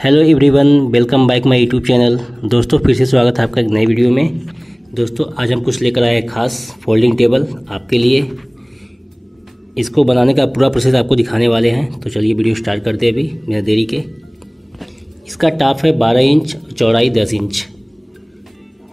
Hello everyone welcome back my YouTube channel दोस्तों, फिर से स्वागत है आपका एक नए वीडियो में। दोस्तों, आज हम कुछ लेकर आए खास फोल्डिंग टेबल आपके लिए। इसको बनाने का पूरा प्रोसेस आपको दिखाने वाले हैं। तो चलिए वीडियो स्टार्ट करते हैं अभी, बिना देरी के। इसका टाप है बारह इंच चौड़ाई दस इंच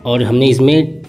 और हमने इसमें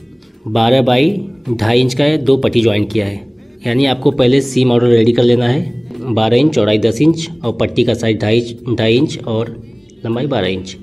बारह बाई ढाई इंच का है, दो पट्टी ज्वाइन किया है। यानी आपको पहले सी मॉडल रेडी कर लेना है। बारह इंच चौड़ाई दस इंच और पट्टी का साइज़ ढाई ढाई इंच और लंबाई बारह इंच।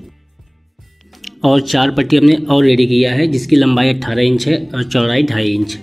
और चार पट्टी हमने और रेडी किया है, जिसकी लंबाई अट्ठारह इंच है और चौड़ाई ढाई इंच।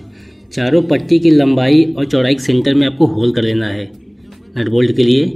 चारों पट्टी की लंबाई और चौड़ाई के सेंटर में आपको होल कर देना है नट बोल्ट के लिए।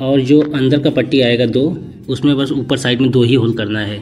और जो अंदर का पट्टी आएगा दो, उसमें बस ऊपर साइड में दो ही होल करना है।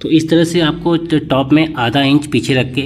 तो इस तरह से आपको टॉप में आधा इंच पीछे रख के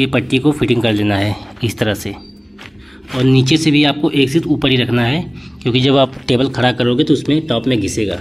ये पट्टी को फिटिंग कर लेना है, इस तरह से। और नीचे से भी आपको एक सीट ऊपर ही रखना है, क्योंकि जब आप टेबल खड़ा करोगे तो उसमें टॉप में घिसेगा।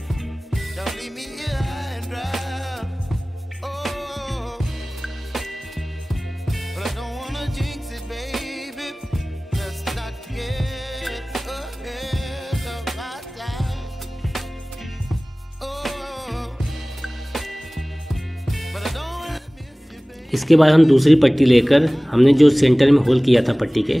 इसके बाद हम दूसरी पट्टी लेकर हमने जो सेंटर में होल किया था पट्टी के,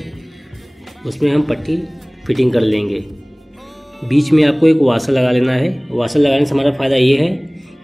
उसमें हम पट्टी फिटिंग कर लेंगे। बीच में आपको एक वाशर लगा लेना है। वाशर लगाने से हमारा फ़ायदा ये है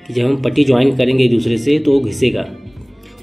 कि जब हम पट्टी ज्वाइन करेंगे एक दूसरे से तो वो घिसेगा।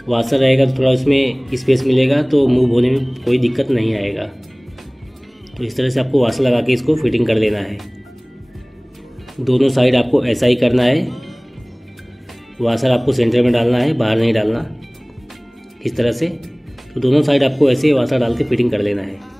वाशर रहेगा तो थोड़ा उसमें स्पेस मिलेगा तो मूव होने में कोई दिक्कत नहीं आएगा। तो इस तरह से आपको वाशर लगा के इसको फिटिंग कर लेना है। दोनों साइड आपको ऐसा ही करना है। वाशर आपको सेंटर में डालना है, बाहर नहीं डालना। इस तरह से। तो दोनों साइड आपको ऐसे वासा डाल के फिटिंग कर लेना है।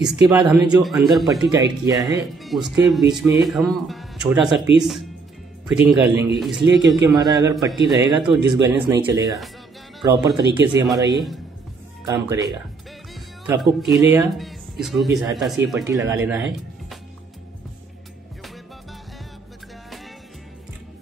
इसके बाद हमने जो अंदर पट्टी टाइट किया है, उसके बीच में एक हम छोटा सा पीस फिटिंग कर लेंगे। इसलिए क्योंकि हमारा अगर पट्टी रहेगा तो डिसबैलेंस नहीं चलेगा। प्रॉपर तरीके से हमारा ये काम करेगा। तो आपको कीले या स्क्रू की सहायता से ये पट्टी लगा लेना है।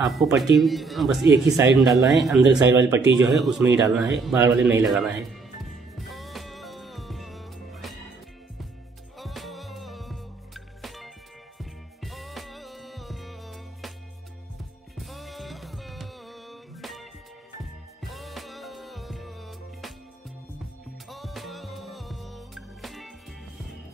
आपको पट्टी बस एक ही साइड में डालना है, अंदर साइड वाली पट्टी जो है उसमें ही डालना है, बाहर वाले नहीं लगाना है।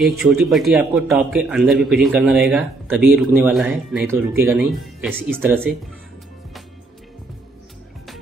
एक छोटी पट्टी आपको टॉप के अंदर भी फिटिंग करना रहेगा, तभी ये रुकने वाला है, नहीं तो रुकेगा नहीं, ऐसी इस तरह से।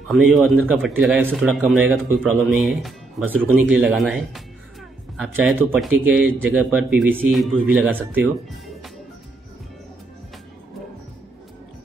हमने जो अंदर का पट्टी लगाया, उससे थोड़ा कम रहेगा तो कोई प्रॉब्लम नहीं है, बस रुकने के लिए लगाना है। आप चाहे तो पट्टी के जगह पर पीवीसी बुश भी लगा सकते हो।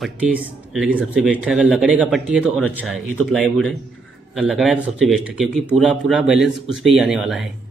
पट्टी लेकिन सबसे बेस्ट है, अगर लकड़े का पट्टी है तो और अच्छा है, ये तो प्लाईवुड है। अगर लकड़ा है तो सबसे बेस्ट है, क्योंकि पूरा पूरा बैलेंस उस पर ही आने वाला है।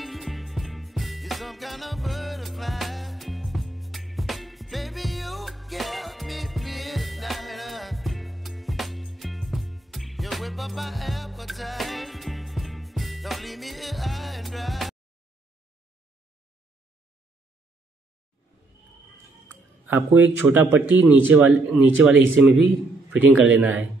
आपको एक छोटा पट्टी नीचे वाले नीचे वाले हिस्से में भी फिटिंग कर लेना है।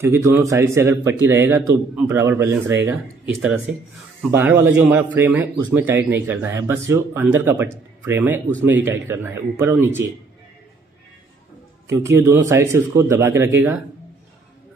क्योंकि दोनों साइड से अगर पट्टी रहेगा तो बराबर बैलेंस रहेगा इस तरह से। बाहर वाला जो हमारा फ्रेम है, उसमें टाइट नहीं करना है। बस जो अंदर का फ्रेम है, उसमें ही टाइट करना है, ऊपर और नीचे। क्योंकि वो दोनों साइड से उसको दबा के रखेगा।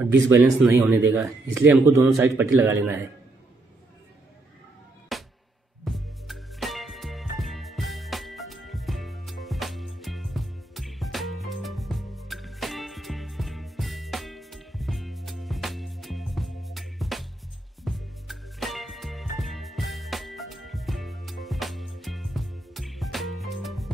डिसबैलेंस नहीं होने देगा इसलिए हमको दोनों साइड पट्टी लगा लेना है।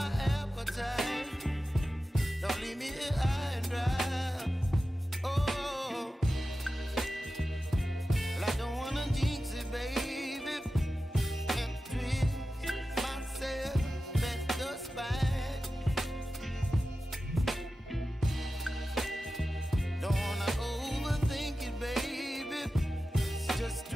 I am.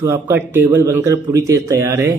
तो आपका टेबल बनकर पूरी तरह तैयार है।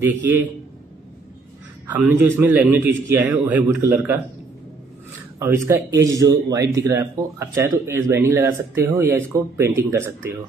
देखिए, हमने जो इसमें लेमिनेट यूज़ किया है, वो है वुड कलर का। और इसका एज जो वाइट दिख रहा है आपको, आप चाहे तो एज बैंडिंग लगा सकते हो या इसको पेंटिंग कर सकते हो।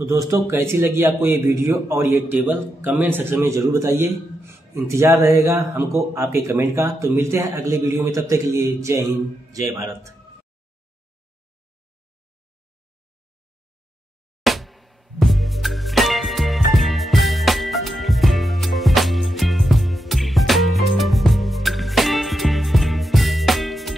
तो दोस्तों, कैसी लगी आपको ये वीडियो और ये टेबल? कमेंट सेक्शन में ज़रूर बताइए। इंतज़ार रहेगा हमको आपके कमेंट का। तो मिलते हैं अगले वीडियो में, तब तक के लिए जय हिंद, जय भारत।